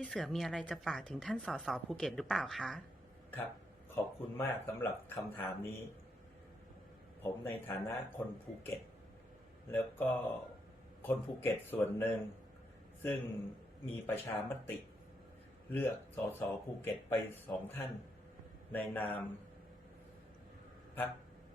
พี่เสือมีอะไรจะฝากถึงท่านสสภูเก็ตหรือเปล่าคะ ครับ ขอบคุณมากสำหรับคำถามนี้ ผมในฐานะคนภูเก็ต แล้วก็คนภูเก็ตส่วนหนึ่ง ซึ่งมีประชามติ เลือกสสภูเก็ตไปสองท่าน ในนามพรรค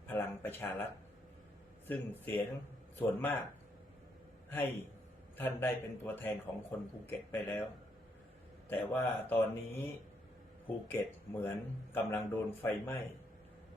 พลังประชารัฐ ซึ่งเสียงส่วนมากให้ท่านได้เป็นตัวแทนของคนภูเก็ตไปแล้ว แต่ว่าตอนนี้ภูเก็ตเหมือนกำลังโดนไฟไหม้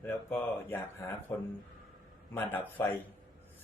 แล้วก็อยากหาคนมาดับไฟ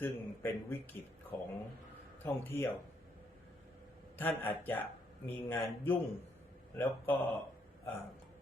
ซึ่งเป็นวิกฤตของท่องเที่ยว ท่านอาจจะมีงานยุ่ง แล้วก็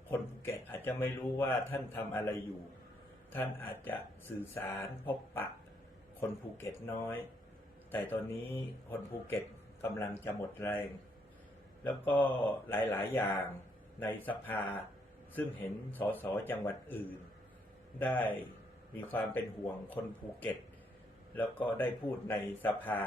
คนภูเก็ตอาจจะไม่รู้ว่าท่านทำอะไรอยู่ ท่านอาจจะสื่อสารพบปะคนภูเก็ตน้อย แต่ตอนนี้คนภูเก็ตกำลังจะหมดแรง แล้วก็หลายๆ อย่างในสภา ซึ่งเห็นสสจังหวัดอื่น ได้มีความเป็นห่วงคนภูเก็ต แล้วก็ได้พูดในสภา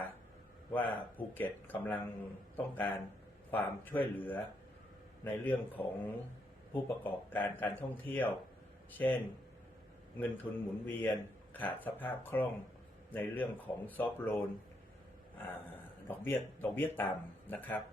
ว่าภูเก็ตกำลังต้องการความช่วยเหลือ ในเรื่องของผู้ประกอบการการท่องเที่ยว เช่น เงินทุนหมุนเวียนขาดสภาพคล่องในเรื่องของซอฟโลนดอกเบี้ยดอกเบี้ยต่ำนะครับ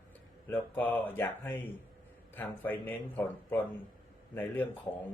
แล้วก็อยากให้ทางไฟแนนซ์ผ่อนปลนในเรื่องของ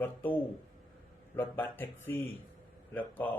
รถตู้ รถบัสแท็กซี่ แล้วก็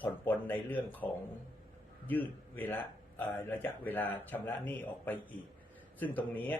ผ่อนปลนในเรื่องของยืดเวลาระยะเวลาชำระหนี้ออกไปอีก ซึ่งตรงนี้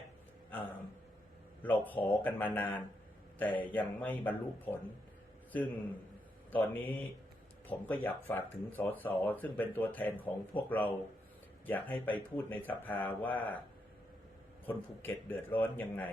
เราขอกันมานาน แต่ยังไม่บรรลุผล ซึ่งตอนนี้ผมก็อยากฝากถึงสสซึ่งเป็นตัวแทนของพวกเรา อยากให้ไปพูดในสภาว่าคนภูเก็ตเดือดร้อนยังไง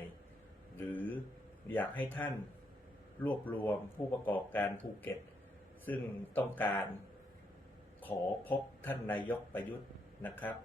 หรืออยากให้ท่านรวบรวมผู้ประกอบการภูเก็ต ซึ่งต้องการขอพบท่านนายกประยุทธ์นะครับ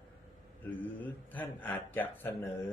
หรือท่านอาจจะเสนอ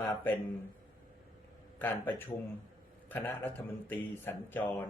มาเป็นการประชุมคณะรัฐมนตรีสัญจร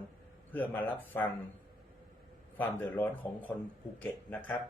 เพื่อมารับฟังความเดือดร้อนของคนภูเก็ตนะครับ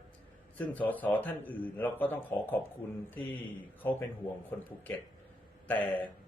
ซึ่งสสท่านอื่นเราก็ต้องขอขอบคุณที่เขาเป็นห่วงคนภูเก็ต แต่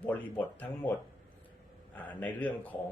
บริบททั้งหมดในเรื่องของ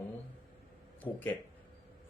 ภูเก็ต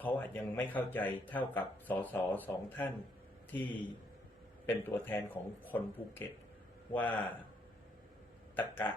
เขาอาจยังไม่เข้าใจเท่ากับสสสองท่านที่เป็นตัวแทนของคนภูเก็ต ว่าตะกะ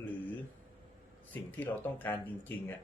หรือสิ่งที่เราต้องการจริงๆอะ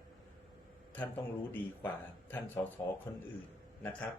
ท่านต้องรู้ดีกว่าท่านสสคนอื่นนะครับ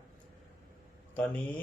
ตอนนี้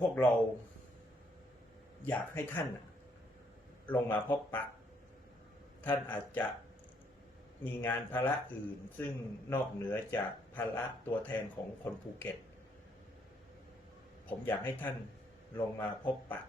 พวกเราอยากให้ท่านลงมาพบปะ ท่านอาจจะมีงานภาระอื่น ซึ่งนอกเหนือจากภาระตัวแทนของคนภูเก็ต ผมอยากให้ท่านลงมาพบปะ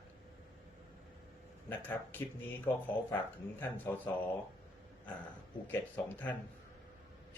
นะครับ คลิปนี้ก็ขอฝากถึงท่านสสภูเก็ตสองท่าน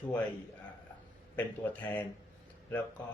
ช่วยเป็นตัวแทนแล้วก็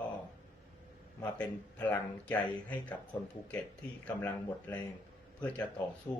มาเป็นพลังใจให้กับคนภูเก็ตที่กำลังหมดแรง เพื่อจะต่อสู้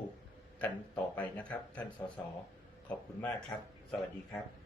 กันต่อไปนะครับ ท่านสสขอบคุณมากครับ สวัสดีครับ